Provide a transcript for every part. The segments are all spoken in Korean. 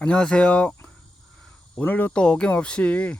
안녕하세요. 오늘도 또 어김없이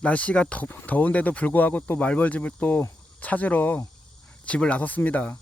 날씨가 더, 더운데도 불구하고 또 말벌집을 또 찾으러 집을 나섰습니다.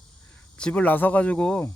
집을 나서가지고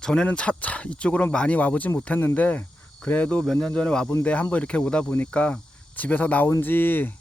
전에는 차, 차 이쪽으로 많이 와보진 못했는데 그래도 몇 년 전에 와본데 한번 이렇게 오다 보니까 집에서 나온 지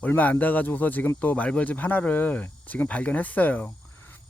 얼마 안 돼가지고서 지금 또 말벌집 하나를 지금 발견했어요.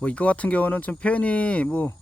뭐 이거 같은 경우는 좀 표현이 뭐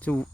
좀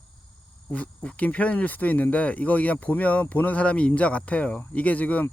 우- 웃긴 표현일 수도 있는데 이거 그냥 보면 보는 사람이 임자 같아요. 이게 지금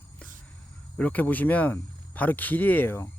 이렇게 보시면 바로 길이에요.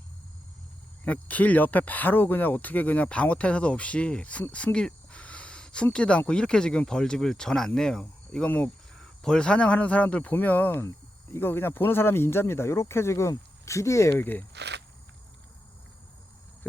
그냥 길 옆에 바로 그냥 어떻게 그냥 방어 태세도 없이 숨, 숨기 숨지도 않고 이렇게 지금 벌집을 전놨네요. 이거 뭐 벌 사냥하는 사람들 보면 이거 그냥 보는 사람이 임자입니다. 이렇게 지금 길이에요 이게.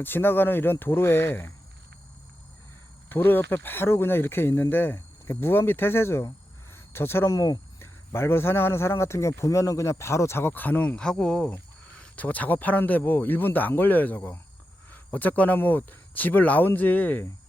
지나가는 이런 도로에 도로 옆에 바로 그냥 이렇게 있는데 무한비 태세죠. 저처럼 뭐 말벌 사냥하는 사람 같은 경우 보면은 그냥 바로 작업 가능하고 저거 작업하는데 뭐 1분도 안 걸려요 저거. 어쨌거나 뭐 집을 나온 지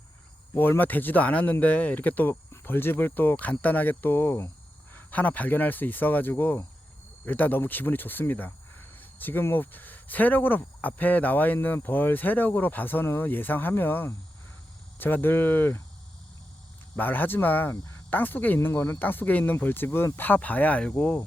뭐 얼마 되지도 않았는데 이렇게 또 벌집을 또 간단하게 또 하나 발견할 수 있어 가지고 일단 너무 기분이 좋습니다. 지금 뭐 세력으로 앞에 나와 있는 벌 세력으로 봐서는 예상하면 제가 늘 말하지만 땅 속에 있는 거는 땅 속에 있는 벌집은 파 봐야 알고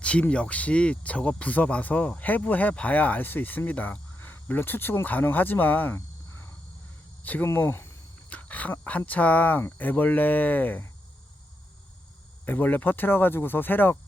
저집 역시 저거 부숴봐서 해부해 봐야 알 수 있습니다. 물론 추측은 가능하지만 지금 뭐 한, 한창 애벌레 애벌레 퍼뜨려 가지고서 세력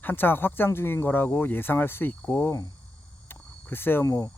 한창 확장 중인 거라고 예상할 수 있고 글쎄요 뭐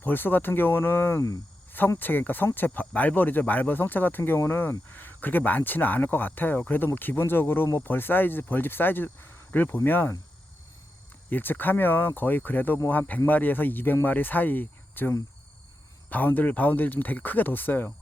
벌써 같은 경우는 성체 그러니까 성체 바- 말벌이죠. 말벌 성체 같은 경우는 그렇게 많지는 않을 것 같아요. 그래도 뭐 기본적으로 뭐 벌 사이즈 벌집 사이즈를 보면 예측하면 거의 그래도 뭐 한 100마리에서 200마리 사이 좀 바운드를 바운드를 좀 되게 크게 뒀어요.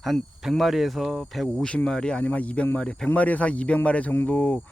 한 100마리에서 150마리 아니면 한 200마리 100마리에서 한 200마리 정도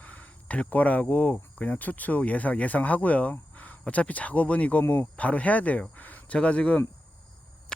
될 거라고 그냥 추측 예상 예상하고요. 어차피 작업은 이거 뭐 바로 해야 돼요. 제가 지금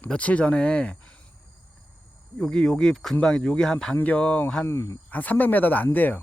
며칠 전에 여기 여기 근방 여기 한 반경 한 한 300m도 안 돼요.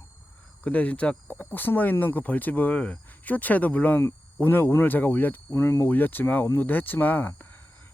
근데 진짜 꼭 숨어 있는 그 벌집을 쇼츠에도 물론 오늘 오늘 제가 올렸 오늘 뭐 올렸지만 업로드 했지만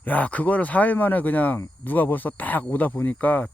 야 그거를 4일 만에 그냥 누가 벌써 딱 오다 보니까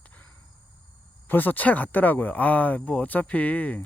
벌써 채 갔더라고요. 아 뭐 어차피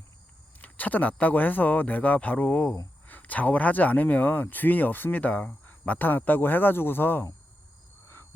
찾아놨다고 해서 내가 바로 작업을 하지 않으면 주인이 없습니다. 맡아놨다고 해가지고서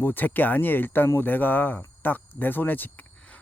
뭐 제게 아니에요. 일단 뭐 내가 딱 내 손에 집-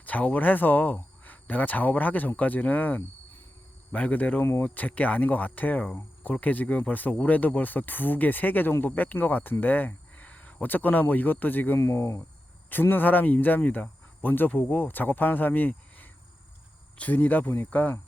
작업을 해서 내가 작업을 하기 전까지는 말 그대로 뭐 제게 아닌 것 같아요. 그렇게 지금 벌써 올해도 벌써 두 개, 세 개 정도 뺏긴 것 같은데 어쨌거나 뭐 이것도 지금 뭐 죽는 사람이 임자입니다. 먼저 보고 작업하는 사람이 주인이다 보니까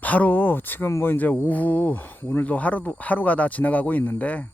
바로 지금 뭐 이제 오후 오늘도 하루도 하루가 다 지나가고 있는데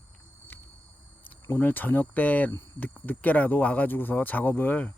오늘 저녁 때 늦, 늦게라도 와가지고서 작업을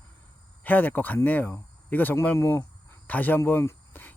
해야 될 것 같네요. 이거 정말 뭐 다시 한번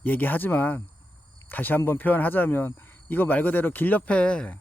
얘기하지만 다시 한번 표현하자면 이거 말 그대로 길 옆에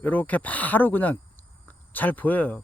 이렇게 바로 그냥 잘 보여요.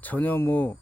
전혀 뭐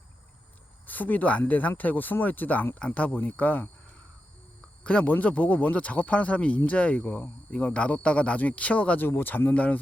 수비도 안 된 상태고 숨어 있지도 않, 않다 보니까 그냥 먼저 보고 먼저 작업하는 사람이 임자예요 이거 이거 놔뒀다가 나중에 키워가지고 뭐 잡는다는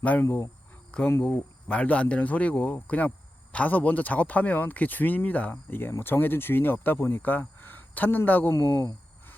말 뭐 그건 뭐 말도 안 되는 소리고 그냥 봐서 먼저 작업하면 그게 주인입니다 이게 뭐 정해진 주인이 없다 보니까 찾는다고 뭐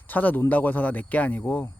찾아 논다고 해서 다 내게 아니고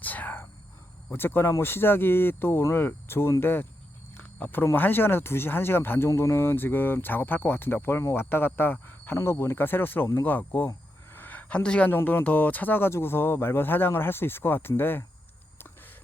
참 어쨌거나 뭐 시작이 또 오늘 좋은데 앞으로 뭐 1시간에서 2시, 1시간 반 정도는 지금 작업할 것 같은데 벌뭐 왔다 갔다 하는 거 보니까 세력스는 없는 것 같고 한두 시간 정도는 더 찾아가지고서 말벌 사냥을 할 수 있을 것 같은데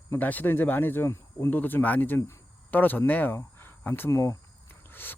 뭐 날씨도 이제 많이 좀 온도도 좀 많이 좀 떨어졌네요. 아무튼 뭐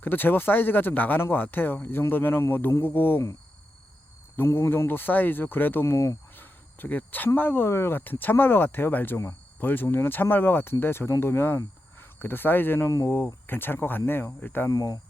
그래도 제법 사이즈가 좀 나가는 것 같아요. 이 정도면은 뭐 농구공 농구공 정도 사이즈 그래도 뭐 저게 참말벌 같은 참말벌 같아요 말종은 벌 종류는 참말벌 같은데 저 정도면 그래도 사이즈는 뭐 괜찮을 것 같네요. 일단 뭐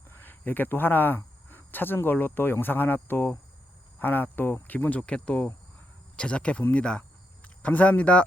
이렇게 또 하나 찾은 걸로 또 영상 하나 또 하나 또 기분 좋게 또 제작해 봅니다. 감사합니다.